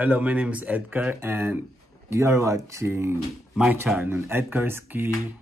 Hello, my name is Edgar and you are watching my channel, Edgarski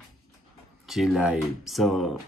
Chill Live. So,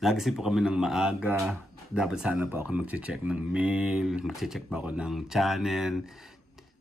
nagising po kami ng maaga. Dapat sana po ako mag-check ng mail, mag-check pa ako ng channel.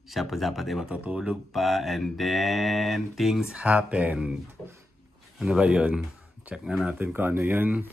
Siya po dapat ay matutulog pa and then things happen. Ano ba yun? Check na natin kung ano yun.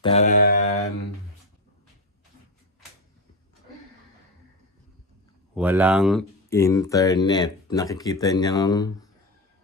Then, walang internet. Nakikita niyang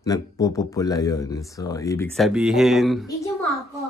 nagpupupula yon So, ibig sabihin, Video mo ako.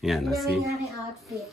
yan, Hindi see? namin aking outfit.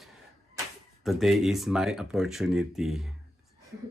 Today is my opportunity.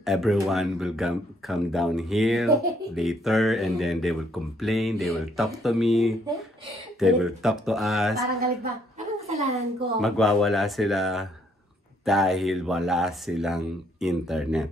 Everyone will come, come down here later and then they will complain, they will talk to me, they will talk to us. Parang galit ba? Anong kasalanan ko? magwawala sila dahil wala silang internet.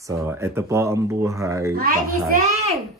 So, ito po ang buhay. Gising!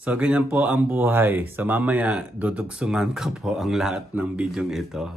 So, ganyan po ang buhay. So, mamaya, dudugsungan ko po ang lahat ng bidyong ito.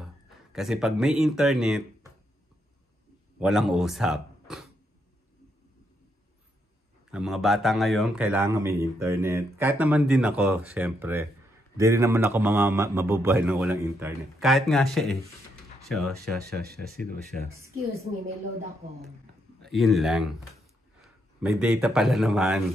Kasi pag may internet, walang usap. Ang mga bata ngayon, kailangan may internet. Kahit naman din ako, syempre. Di rin naman ako mga ma- mabubuhay na walang internet. Kahit nga siya eh. Siya, siya, siya, siya. Sino siya? Excuse me, may load ako. Yun lang. May data pala naman.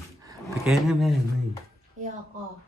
Pagkaya naman. Ay. Ayoko.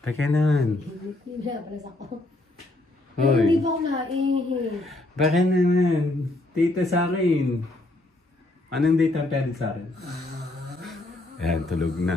Pagkaya naman. Hindi na pala ako. Hoy. Hindi pa ako naihi. Baka naman. Data sa akin. Anong data pwede sa akin? Ayan, tulog na.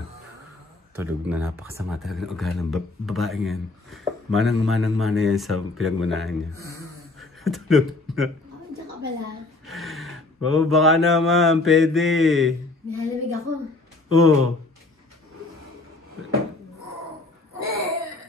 Tulog na. Napakasama talaga ng ugali ng bab- babaeng yan. Manang manang mana yan sa pinagmanahan niya. tulog na. Ako, dyan ka pala. Oo, baka naman. Pwede. Nihalamig ako. Oo.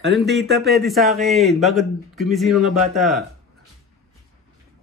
Anong data pwede sa akin? Bago gumising mga bata.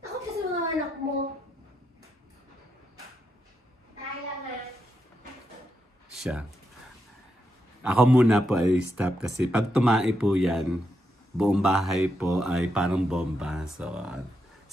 Ako kasi mga anak mo. Siya. Ako muna po ay stop kasi pag tumae po yan, buong bahay po ay parang bomba. So, uh,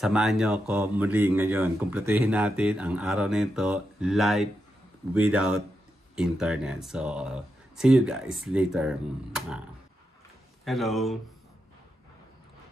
samahan niyo ako muli ngayon. Kumpletuhin natin ang araw na ito live without internet. So, see you guys later. Hello.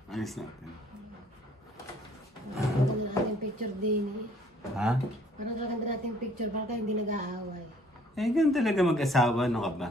Ayos natin. Parang ganda natin picture din eh. Ha? Parang ganda natin picture, parang tayo hindi nag-aaway. Eh, ganun talaga mag-asawa, no ka ba?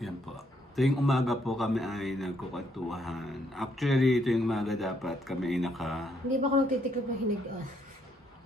Yan po. Tuwing umaga po kami ay nagkukwentuhan. Actually, tuwing umaga dapat kami ay naka... Hindi ba ako nagtitiklop ng hinigaan?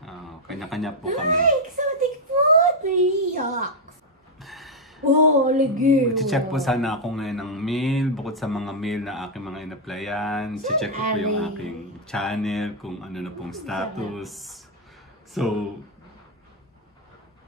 ah, kanya-kanya po kami. Ay, exotic food! Yuck! Oh, lagi. Check po sana ako ngayon ng mail. Bukod sa mga mail na aking mga inaplayan. Check ko po yung aking channel, kung ano na pong status. So,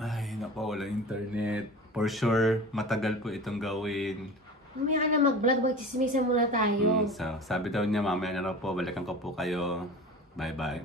ay, nako, wala internet. For sure, matagal po itong gawin. Mamaya ka na mag-vlog, magchismisan muna tayo. Mm, so, sabi daw niya, mamaya na raw po, balikan ko po kayo. Bye-bye.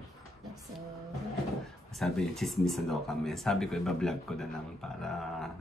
So, Sabi niya, chismis na daw kami. Sabi ko, iba-vlog ko na lang para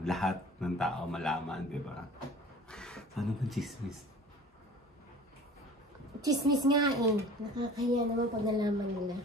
lahat ng tao malaman, di ba? So, ano bang chismis? chismis nga eh. Nakakahiya naman pag nalaman nila.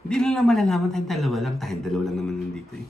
Hindi na lang malalaman tayong dalawa lang. Tayong dalawa lang naman nandito eh.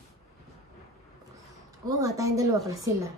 Oo nga, tayong dalawa pala sila.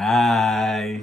Hi!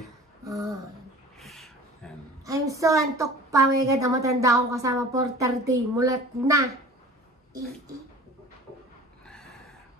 Yan. I'm so antok pa, may ganda matanda akong kasama 4.30. Mulat na.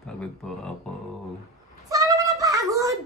Pagod po ako. Saan naman napagod?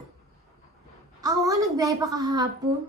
Ako nga nagbiyahe pa kahapon.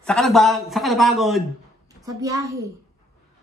Saan ka, nagba- saan ka napagod? Sa biyahe.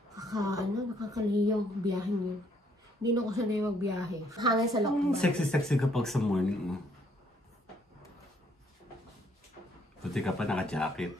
Kaka, ano, nakakaliyaw biyahe niyo. Hindi na ako sanay magbiyahe. Hangay sa Ang lokban. sexy-sexy kapag sa morning. Oh. Buti ka pa naka-jacket.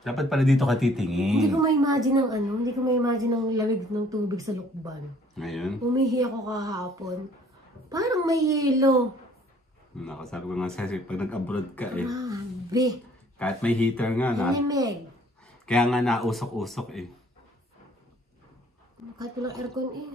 Dapat pala dito ka Hindi titingin. ko ma-imagine ang ano, hindi ko ma-imagine ang lamig ng tubig sa lukban. Ngayon, Umihi ako kahapon. Parang may yelo. nakasabi ko nga sa'yo, pag nag-abroad ka eh, Grabe. kahit may heater nga na, Malamig. kaya nga nausok-usok eh. Kahit walang aircon eh.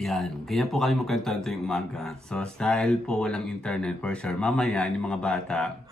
Yan, kanya po kami magkwentuhan tuwing umaga. So, dahil po walang internet, for sure, mamaya, yung mga bata,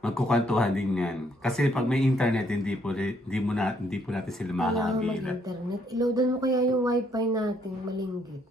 magkukwentuhan din yan. Kasi pag may internet, hindi po, hindi mo na, hindi po natin sila Kailangan mahagilan. mag-internet. Iloadan mo kaya yung wifi natin, malinggit.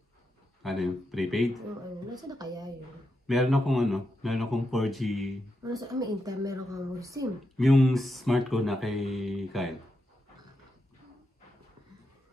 Ano yung prepaid? Yung ano, nasa na kaya yun? Meron akong ano, meron akong 4G. Nasa, ah, may internet, meron kang mo SIM. Yung smart ko na kay Kyle.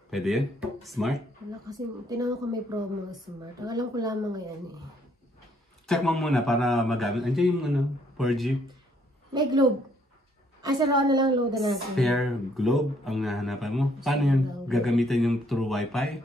Pwede yan? Smart? Wala kasi, tinawag ko may promo smart. Ang alam ko lamang ngayon eh. Check mo muna para magamit. Andiyan yung ano, 4G. May globe. Ay, sa roon na lang loadan natin. Spare globe ang nahanapan mo. Paano yan? Gagamitin yung through wifi?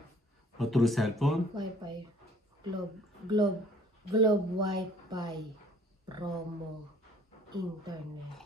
O through cellphone? Wi-Fi. Globe. Globe. Globe Wi-Fi. Promo. Internet.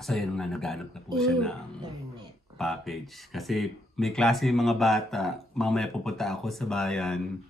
So yun nga, naghanap na po siya ng Internet. Package. Kasi may klase yung mga bata. Mamaya pupunta ako sa bayan.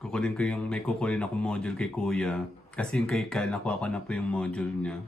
Kukunin ko yung, may kukunin ako module kay kuya. Kasi yung kay Kyle, nakuha ko na po yung module niya.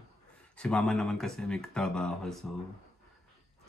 Si mama naman kasi may trabaho, so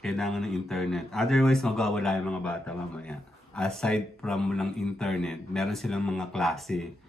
kailangan ng internet. Otherwise, magwawala yung mga bata mamaya. Aside from ng internet, meron silang mga klase.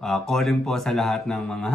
Ah, calling po sa lahat ng mga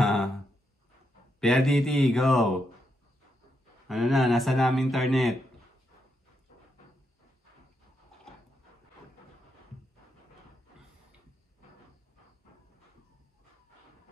PLDT, go! Ano na, nasa namin internet.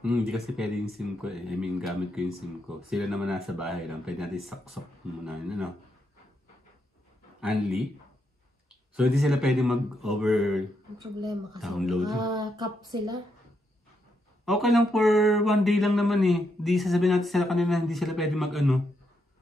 Hmm, hindi kasi pwede yung SIM ko eh. I mean, gamit ko yung SIM ko. Sila naman nasa bahay lang. Pwede natin saksok muna yun, ano. Unli. So, hindi sila pwede mag-over... Ang problema kasi Download. nakakap sila. Okay lang for one day lang naman eh. Di sasabihin natin sila kanina, hindi sila pwede mag-ano.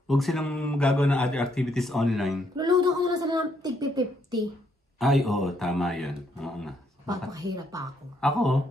Huwag silang gagawa ng other activities online. Luludan ko na lang sila ng tig 50. Ay, oo, tama yan. Oo nga. Papakahirap pa ako. Ako, oh.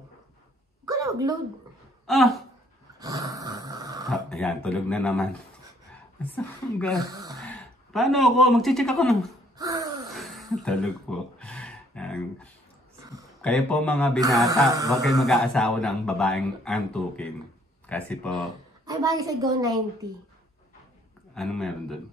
Huwag ka na mag-load. ah! ah ayan, tulog na naman. Ang ga- Paano ako? Magche-check ako ng... tulog po. Ayan. Kayo po mga binata, huwag kayong mag-aasawa ng babaeng antukin. Kasi po, Ay, bagay sa Go 90. Ano meron doon?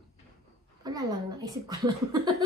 Wala lang, naisip ko lang.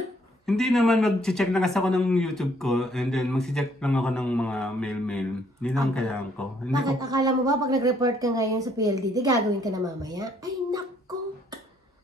Hindi naman mag-check na kasi ako ng YouTube ko and then mag-check lang ako ng mga mail-mail. Hindi lang kailangan ko. Hindi ko Bakit akala mo ba pag nag-report ka ngayon sa PLDT, gagawin ka na mamaya? Ay, nako!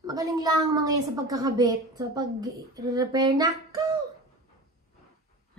Magaling lang ang mga yan sa pagkakabit, sa pag-repair. Nako!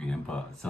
Yan po. So,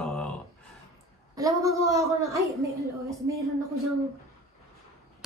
Alam mo, magawa ko ng, ay, may LOS, meron ako dyang,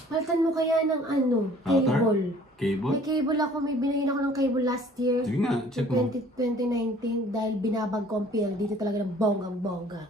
haltan mo kaya ng ano, cable. Cable? May cable ako, may binigyan ako ng cable last year. Sige nga, check mo. 20, 2019 dahil binabag ko ang PLDT talaga ng bonggang-bongga.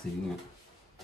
Sige nga.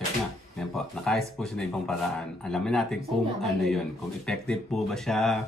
Check na. Yan po. Nakayos po siya na ibang paraan. Alamin natin kung Sige, ano yun. Kung effective po ba siya.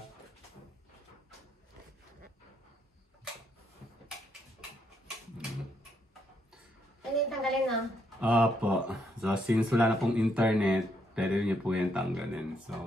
Ano yung tanggalin na? Opo. So, since wala na pong internet, pwede niyo po yan tanggalin. So.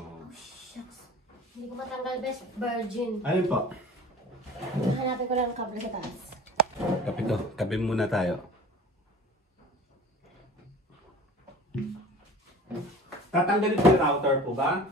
Hindi ko matanggal best virgin. ayun po. Hanapin ko lang ang kable sa taas. Kape to. Kape muna tayo. Tatanggalin po yung router po ba?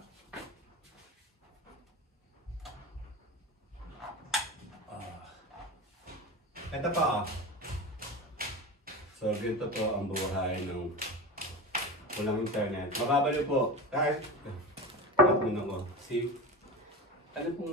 Ah. Ito po. ah. So, ganito po ang buhay ng walang internet. Makabalo po. Kahit, kahit muna ko. See? Ano pong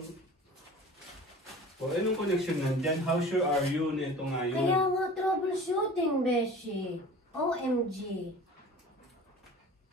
o anong connection nandyan? How sure are you na ito nga yun? Kaya nga troubleshooting, Beshi. OMG.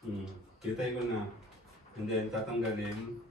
Hmm. Kitay ko na. And then, tatanggalin.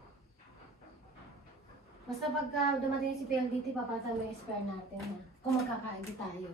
Basta pagka dumating si PLDT, papalitan mo yung spare natin ha. Kung magkakaigi tayo.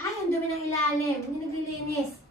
Ay, ang dumi ng ilalim. Hindi naglilinis.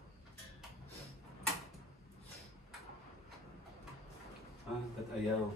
Ayaw?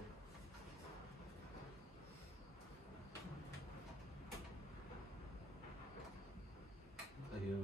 Ayaw?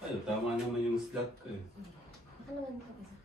Ay, tama naman yung slot ko eh. Baka naman ito isa.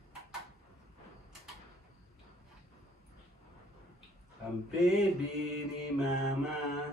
Ang baby ni mama.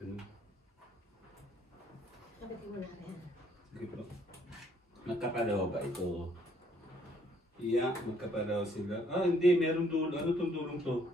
Ganun. Magkakalawa ba ito? Iya, magkapa daw sila. Ah, hindi. Meron dulo. Ano tong dulong to?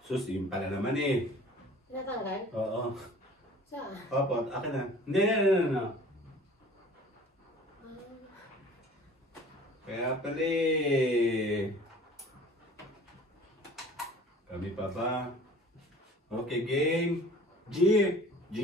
Sus, yun pala naman eh. Tinatanggal? Oo. Saan? Opo, akin na. Hindi, hindi, hindi, hindi. Kaya pala eh. Kami pa ba? Okay, game. G. G.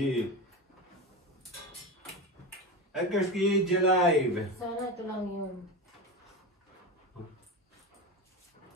Edgarski, G live. Sana ito lang yun.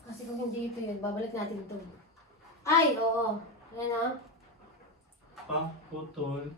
Kasi kung hindi ito yun, babalik natin ito. Ay, oo. Ayan ah. Ah, putol.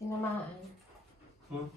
Tinamaan. Huh?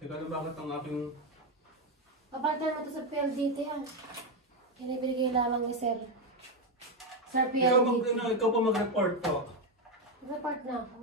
Teka na bakit ang aking... Papalitan mo ito sa PLDT ah. Yan ay binigay lamang ni Sir. Sir Ikaw, mag, PLDT. ano, ikaw pa mag-report to. Report na ako.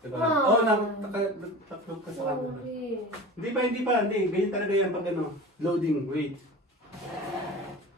Teka Ah. Oh, na, naka, tatlong ka sa camera. Hindi pa, hindi pa, hindi. Ganyan talaga yan pag ano, loading, wait.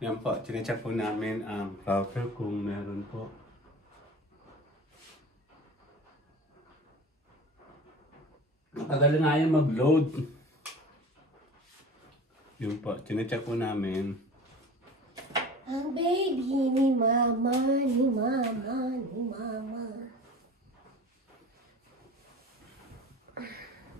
Yan po, chinecheck po namin ang router kung meron po. Matagal nga yan mag-load. Yun po, chinecheck po namin. Ang baby ni mama, ni mama, ni mama.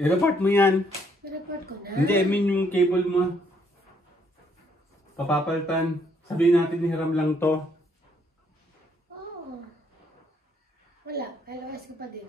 I-report mo yan. Report ko na. Hindi, I mean yung cable mo. Papapalitan. Sabihin natin hiram lang to. Oo. Wala. LOS ko pa din.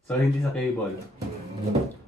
So, hindi sa cable.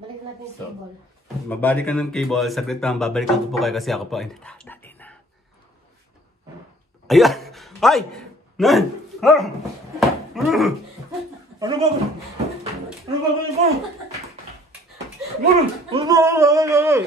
Balik natin yung So. table. Magbalik ka ng cable, saglit lang, babalikan ko po kayo kasi ako po ay natatay na. Ayun! Ay! Nan! Ah! Ano ba? Ano ba? Ano ba? Ano ba? Ay, ay, ay!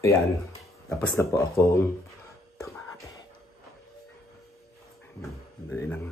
Ayan, tapos na po akong tumabi. Dali lang.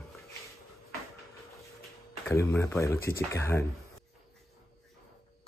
Kami muna po ay magchichikahan.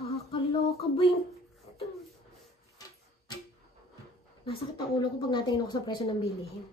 Kakaloka ba yung... Nasakit ang ulo ko pag natingin ako sa presyo ng bilihin.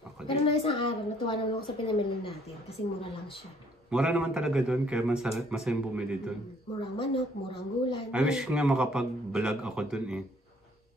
Ako Pero na isang araw, natuwa naman ako sa pinamili natin kasi mura lang siya. Mura naman talaga doon, kaya masarap, masayang bumili doon. Murang manok, murang gulay. I wish nga makapag-vlog ako doon eh.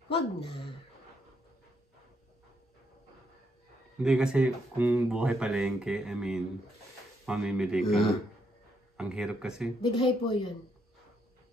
Wag na. Hindi kasi kung buhay palengke, I mean, mamimili ka. Ang hirap kasi. Bighay po yun.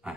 Ah.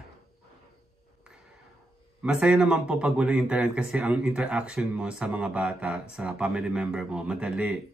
Masaya naman po pag walang internet kasi ang interaction mo sa mga bata, sa family member mo, madali.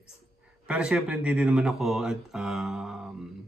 Pero syempre hindi din naman ako at um,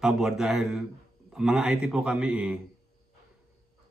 pabor dahil mga IT po kami eh.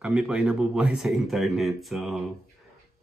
Kami po ay nabubuhay sa internet. So,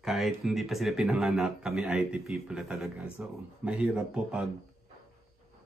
kahit hindi pa sila pinanganak, kami IT people na talaga. So, mahirap po pag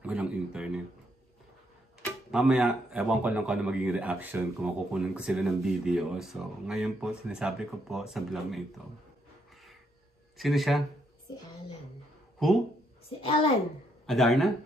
walang internet. Mamaya, ewan ko lang kung ano magiging reaction kung makukunan ko sila ng video. So, ngayon po, sinasabi ko po sa vlog na ito. Sino siya? Si Ellen. Who? Si Ellen. Adarna?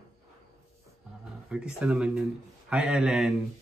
Ah, artista naman yun. Hi, Ellen.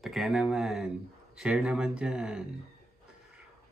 Kaya naman. Share naman dyan.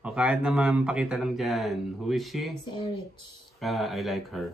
O kahit naman pakita lang dyan. Who is she? Si Erich. Ah, I like her.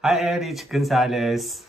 Hi, Erich Gonzalez.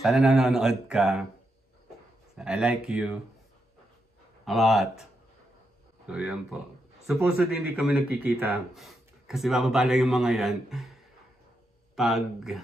Sana nanonood ka. I like you. A lot. So, yan po. Supposedly, hindi kami nagkikita. Kasi bababa lang yung mga yan. Pag,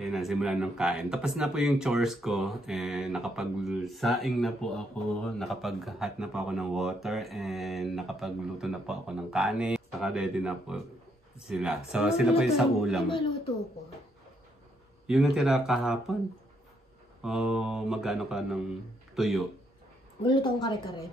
yan na, simulan ng kain. Tapos na po yung chores ko. And nakapag-saing na po ako. Nakapag-hot na po ako ng water. And nakapagluto na po ako ng kanin. Naka-ready na po sila. So, sila po yung sa ulam. Ano ko? Yung natira kahapon. O magano ka ng tuyo. Guluto kong kare-kare.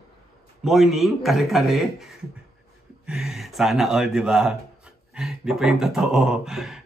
Morning, kare-kare. Sana all, di ba? Hindi po yung totoo.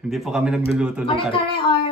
Hindi po kami nagluluto ng kare Kare-kare or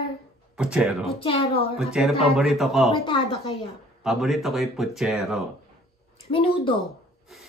Puchero. puchero. Puchero, paborito ko. Apritada kaya. Paborito ko yung puchero. Menudo.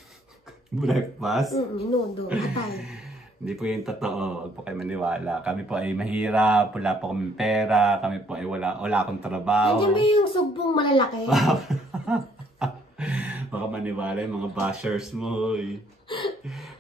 Breakfast. Mm, menudo. Atay. Hindi po yung totoo. Huwag po kayo maniwala. Kami po ay mahirap. Wala po kami pera. Kami po ay wala, wala akong trabaho. Nandiyan ba yung sugbong malalaki? Baka maniwala yung mga bashers mo. eh.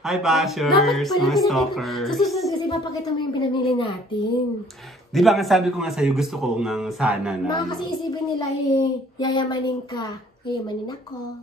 Hi bashers, mga stalkers. Sa susunod kasi papakita mo yung pinamili natin. Di ba nga sabi ko nga sa'yo, gusto ko nga sana na... Baka kasi isipin nila eh, yayamanin ka. Yayamanin ako.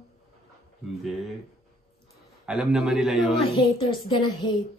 Hindi. Alam naman nila yon. Mga haters gonna hate.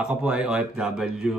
Ako po ay OFW,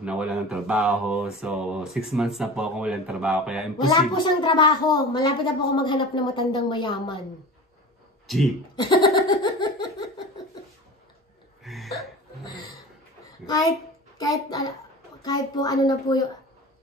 nawala ng trabaho. So, six months na po akong walang trabaho. Kaya Wala po imposible. siyang trabaho. Malapit na po ako maghanap ng matandang mayaman. G. Kahit, kahit, ah, kahit po ano na po yung,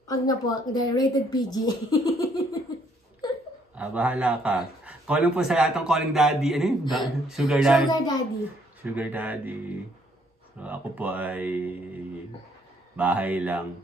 ano na po, the rated PG. Ah, bahala ka. Calling po sa atong calling daddy. Ano yun? Da- Sugar daddy. Sugar daddy. Sugar daddy. So, ako po ay bahay lang.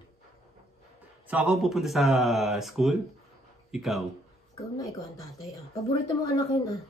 So, ako pupunta sa school. Ikaw. Ikaw na, ikaw ang tatay ah. Paborito mo anak yun ah.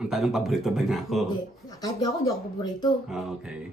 Ang tanong, paborito ba niya ako? Hindi. Kahit di ako, di ako paborito. Ah, okay.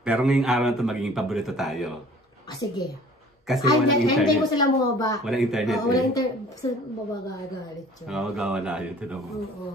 Pero ngayong araw na ito, magiging paborito tayo. Ah, sige. Kasi Ay, walang internet. mo sila bumaba. Walang internet Oo, walang eh. internet. Sa baba gagalit yun. Oo, gawa na yun. Ito mo. Oo.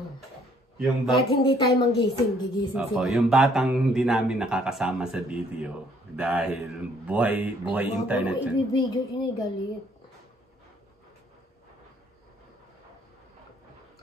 Yung, ba- Kahit hindi tayo manggising, gigising Opo, sila. yung batang hindi namin nakakasama sa video dahil buhay buhay internet yun. ibibidyo, yun ay galit.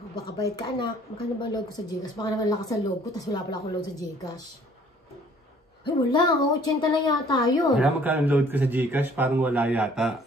Oh, baka bayad ka anak. Magkano ba ang load ko sa Gcash? Baka naman lakas sa loob ko, tapos wala pala akong load sa Gcash. Ay, wala. Ang 80 na yata yun. Wala magkano load ko sa Gcash, parang wala yata.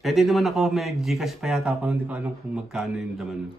Pwede naman ako, may Gcash pa yata ako, hindi ko alam kung magkano yung laman.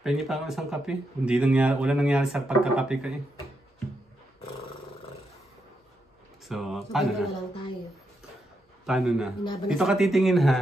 Pengi pa ako isang kape. Hindi nangyari, wala nangyari sa pagkakape ka eh. So, So, paano na? lang tayo. Paano na? Binabalas- Dito ka titingin ha.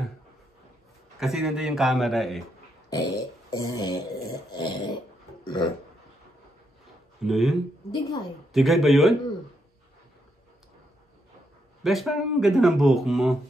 Kasi nandun yung camera eh. Ano yun? Digay. Tigay ba yun? Hmm. Best, parang ganda ng buhok mo.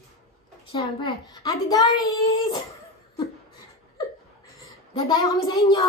Siyempre. Ate Doris! Dadayo kami sa inyo.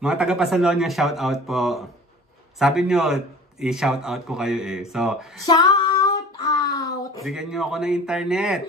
Mga taga Pasalonia, shout out po. Sabi nyo, i-shout out ko kayo eh. So, Shout out! bigyan nyo ako ng internet.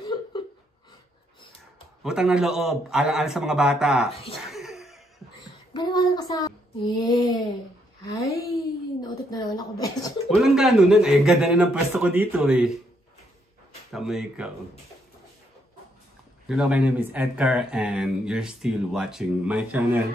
Utang ng loob, alang-alang sa mga bata. Ganawalan ka sa... Yeah. Ay, nautot na naman ako, besh. Walang gano'n nun eh. Ganda na ng pwesto ko dito eh. Tama ikaw. Hello, my name is Edgar and you're still watching my channel,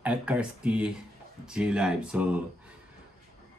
Edgarski G Live. So,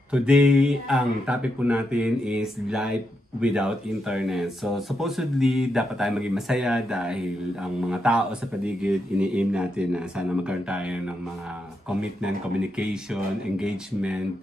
today, ang topic po natin is life without internet. So, supposedly, dapat tayo maging masaya dahil ang mga tao sa paligid, ini-aim natin na sana magkaroon tayo ng mga commitment, communication, engagement,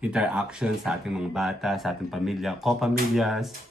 interaction sa ating mga bata, sa ating pamilya, ko-pamilyas,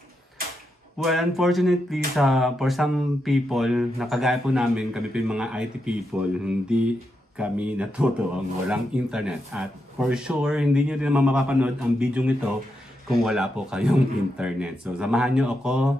Well, unfortunately, sa for some people, nakagaya po namin, kami po yung mga IT people, hindi kami natuto ang walang internet. At for sure, hindi nyo rin naman mapapanood ang video ito kung wala po kayong internet. So, samahan nyo ako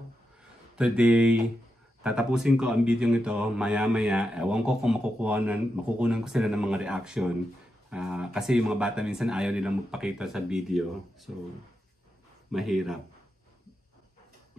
today. Tatapusin ko ang video ito maya-maya. Ewan ko kung makukuhanan, makukunan ko sila ng mga reaction. Ah, kasi yung mga bata minsan ayaw nilang magpakita sa video. So, mahirap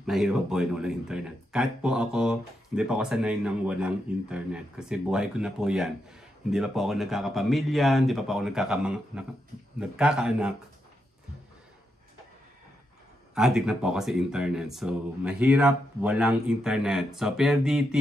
mahirap po yun walang internet. Kahit po ako, hindi pa ako sanay ng walang internet. Kasi buhay ko na po yan. Hindi pa po ako nagkakapamilya, hindi pa po ako nagkakamang, nak- nagkakaanak. Addict na po ako sa internet. So, mahirap walang internet. So, PLDT,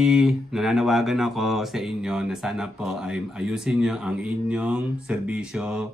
nananawagan ako sa inyo na sana po ay ayusin nyo ang inyong serbisyo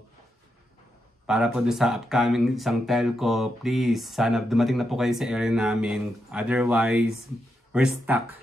para po sa upcoming isang telco, please, sana dumating na po kayo sa area namin. Otherwise, we're stuck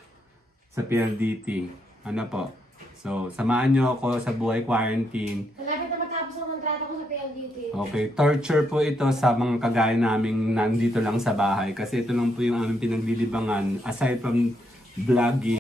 sa PLDT. Ano po? So, samahan nyo ako sa buhay quarantine. Malapit na matapos ang kontrata ko sa PLDT. Okay, torture po ito sa mga kagaya naming nandito lang sa bahay. Kasi ito lang po yung aming pinaglilibangan. Aside from vlogging.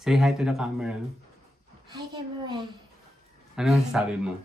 Say hi to the camera. Hi, camera. Ano sabi mo?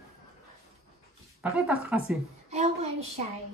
Pakita ka kasi. Ayaw ko, I'm shy.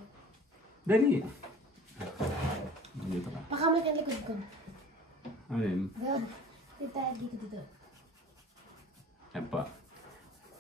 Dali. Dito ka. Baka mo ang likod ko. Alin? Go. Dito, dito, dito. Po.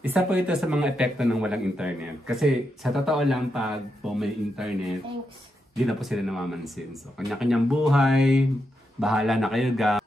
Isa po ito sa mga epekto ng walang internet. Kasi sa totoo lang, pag po may internet, Thanks. di na po sila namamansin. So, kanya-kanyang buhay, bahala na kayo ga.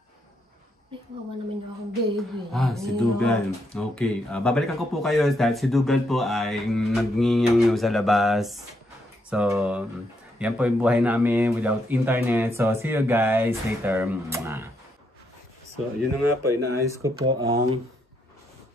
Ay, wawa naman akong baby. Ah, si Dugal. Okay. Ah, babalikan ko po kayo dahil si Dugal po ay nagningyong sa labas. So, yan po yung buhay namin without internet. So, see you guys later. So, yun na nga po. Inaayos ko po ang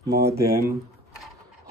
modem.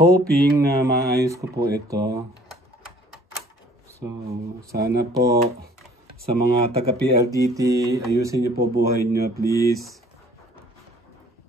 Hoping na maayos ko po ito. So, sana po sa mga taga PLDT, ayusin niyo po buhay niyo please.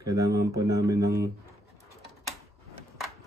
Kailangan po namin ng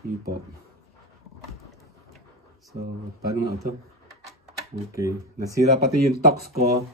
yun po. So, paano nga ito? Okay. Nasira pati yung tox ko.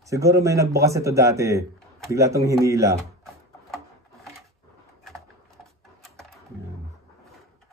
Siguro may nagbukas ito dati. Bigla itong hinila.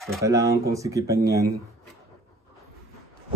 So, kailangan kong sikipan yan.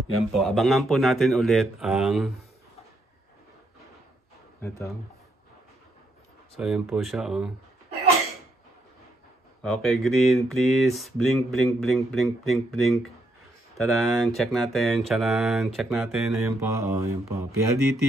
Yan po. Abangan po natin ulit ang ito. So, yan po siya, oh. Okay, green, please. Blink, blink, blink, blink, blink, blink. Taran, check natin. Charan, check natin. Ayan po, oh, ayan po. PLDT.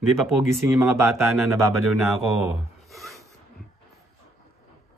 Hindi pa po gising yung mga bata na nababaliw na ako.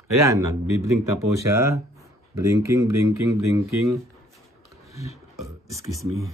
Ayan, nagbiblink na po siya. Blinking, blinking, blinking. Uh, excuse me.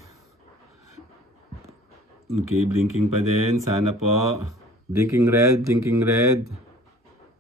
Okay, blinking pa din. Sana po. Blinking red, blinking red.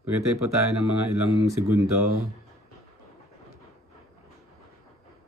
Pagkatay po tayo ng mga ilang segundo.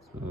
So,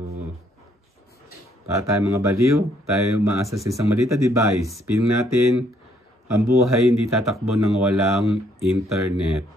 para tayo mga baliw, tayo maasa sa isang malita device. Piling natin, ang buhay hindi tatakbo ng walang internet.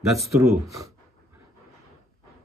That's true.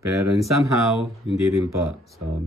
Pero somehow, hindi rin po. So,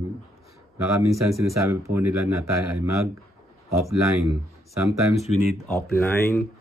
baka minsan sinasabi po nila na tayo ay mag-offline. Sometimes we need offline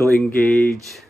to engage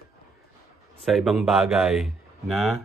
sa ibang bagay na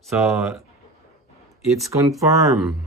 so it's confirmed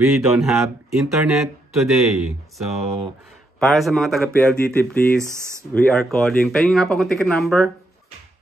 we don't have internet today so para sa mga taga PLDT please we are calling pahingin nga akong ticket number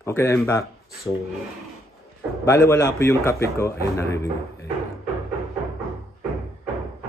okay I'm back so bale wala po yung kape ko ayun narinig ayun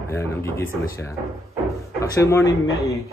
ayan nangigising na siya actually morning nga eh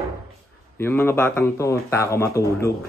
yung mga batang to tako matulog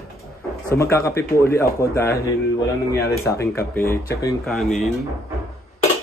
So magkakape po uli ako dahil walang nangyari sa aking kape. Check ko yung kanin.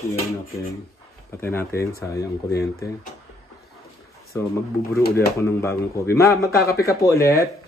Yun, okay. Patay natin, sayang kuryente. So magbuburo uli ako ng bagong coffee. Ma, magkakape ka po ulit?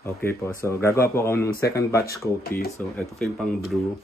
Okay po, so gagawa po ako ng second batch coffee. So ito po yung pang brew.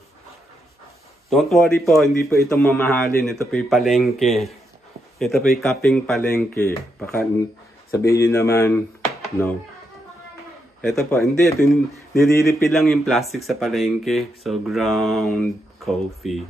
Don't worry po, hindi po ito mamahalin. Ito po yung palengke. Ito po yung kaping palengke. Baka sabihin nyo naman, no. Ito po, hindi. Ito, nililipi lang yung plastic sa palengke. So, ground coffee.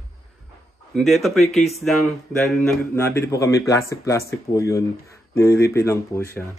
Hindi, ito po yung case lang. Dahil nabili po kami plastic-plastic po yun. Nililipi lang po siya.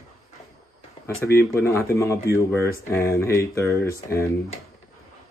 Masabihin po ng ating mga viewers and haters and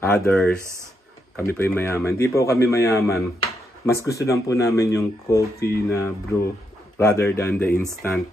others. Kami po yung mayaman. Hindi po kami mayaman. Mas gusto lang po namin yung coffee na brew rather than the instant.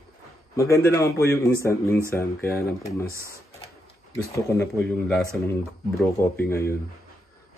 Maganda naman po yung instant minsan. Kaya lang po mas gusto ko na po yung lasa ng bro coffee ngayon.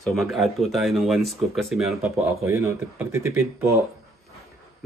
So mag-add po tayo ng 1 scoop kasi meron pa po ako. Yun, know, pagtitipid po,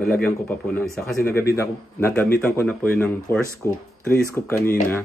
lalagyan ko pa po ng isa. Kasi nagamitan ko, nagamitan ko na po yun ng 4 scoop. 3 scoop kanina,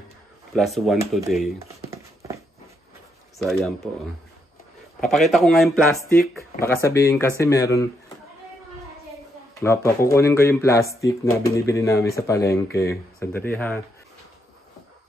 plus 1 today. So ayan po. Papakita ko nga yung plastic. Baka sabihin kasi meron nga kukunin ko yung plastic na binibili namin sa palengke. Sandali ha.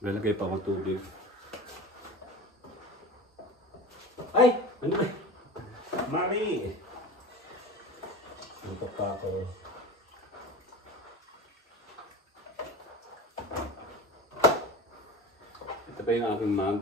Lalagay pa ako tubig. Ay! Ano? Mami! Ito pa ako. Pa yung aking mug.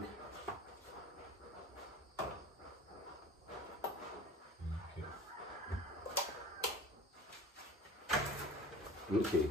Okay.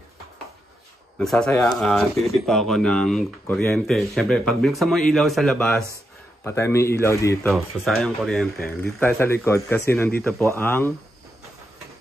Nagsasaya, uh, pinipit pa ako ng kuryente. Siyempre, pag binuksan mo ilaw sa labas, Patay may ilaw dito. So sayang kuryente. Dito tayo sa likod kasi nandito po ang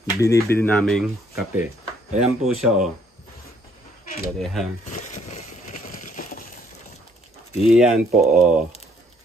binibili naming kape. Ayan po siya oh. Ha. Iyan po oh.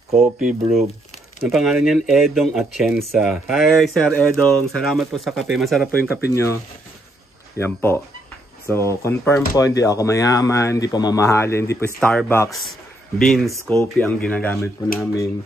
Coffee brew. Ang pangalan niyan, Edong Atienza. Hi Sir Edong. Salamat po sa kape. Masarap po yung kape nyo. Yan po. So, confirm po, hindi ako mayaman, hindi po mamahalin, hindi po Starbucks beans, coffee ang ginagamit po namin.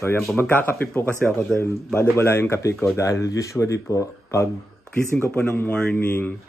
So yan po, magkakape po kasi ako dahil bala wala yung kape ko dahil usually po pag gising ko po ng morning,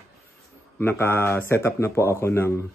naka-set up na po ako ng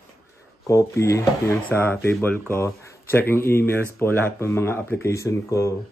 coffee yan sa table ko. Checking emails po, lahat po mga application ko.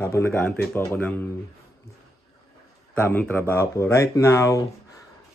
Habang nag-aantay po ako ng tamang trabaho po. Right now,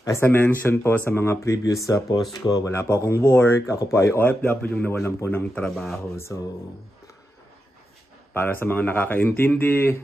as I mentioned po sa mga previous uh, post ko, wala po akong work. Ako po ay OFW yung nawalan po ng trabaho. So, para sa mga nakakaintindi,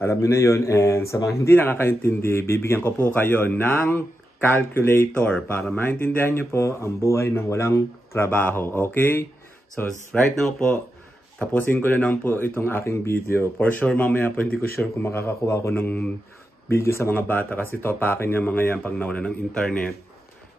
alam niyo na yun. And sa mga hindi nakakaintindi, bibigyan ko po kayo ng calculator para maintindihan niyo po ang buhay ng walang trabaho. Okay? So, right now po, tapusin ko na lang po itong aking video. For sure, mamaya po hindi ko sure kung makakakuha ko ng video sa mga bata kasi topakin niya mga yan pag nawala ng internet.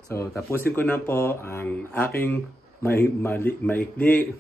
So, tapusin ko na po ang aking mai mali maikli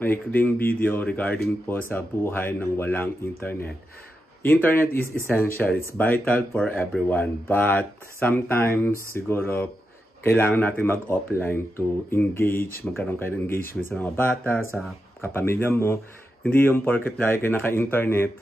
maikling video regarding po sa buhay ng walang internet. Internet is essential. It's vital for everyone. But sometimes, siguro, kailangan natin mag-offline to engage, magkaroon kayo ng engagement sa mga bata, sa kapamilya mo. Hindi yung porket lagi kayo naka-internet.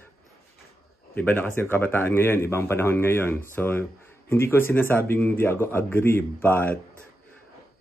Iba na kasi kabataan ngayon, ibang panahon ngayon. So, hindi ko sinasabing hindi ako agree, but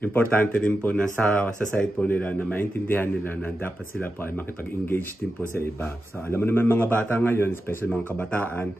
importante rin po na sa, sa side po nila na maintindihan nila na dapat sila po ay makipag-engage din po sa iba. So alam mo naman mga bata ngayon, especially mga kabataan,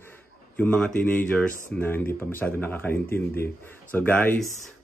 yung mga teenagers na hindi pa masyado nakakaintindi. So guys,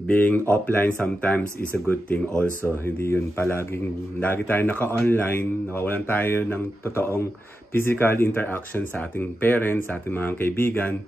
being offline sometimes is a good thing also. Hindi yun palaging, lagi tayo naka-online, nawawalan tayo ng totoong physical interaction sa ating parents, sa ating mga kaibigan.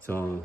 So,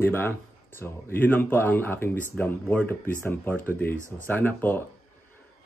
di ba? So, yun lang po ang aking wisdom, word of wisdom for today. So, sana po,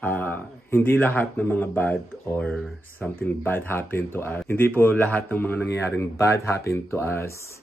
uh, hindi lahat ng mga bad or something bad happen to us. Hindi po lahat ng mga nangyayaring bad happen to us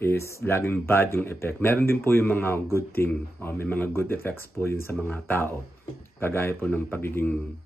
is laging bad yung effect. Meron din po yung mga good thing. O may mga good effects po yun sa mga tao. Kagaya po ng pagiging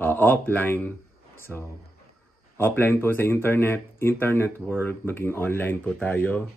uh, offline. So, offline po sa internet, internet world, maging online po tayo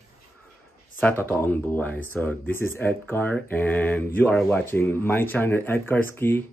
sa totoong buhay. So, this is Edgar and you are watching my channel, Edgarski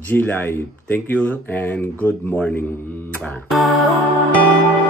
G Live. Thank you and good morning. Mwah.